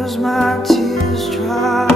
as my tears dry.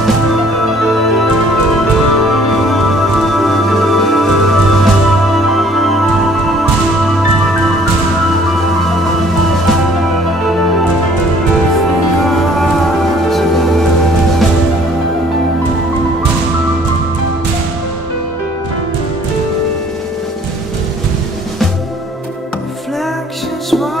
wrong.